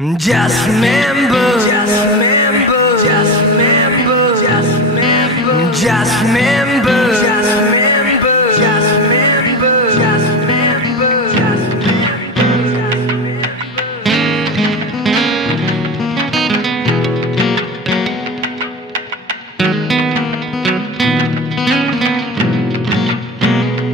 Just remember. Just remember. Just remember. Just remember. Just.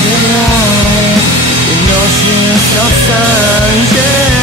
tonight The notions of sunshine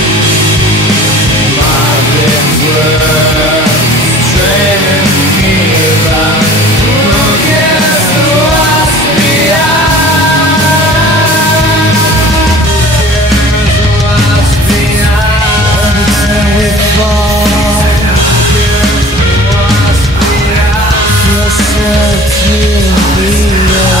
I said, to me.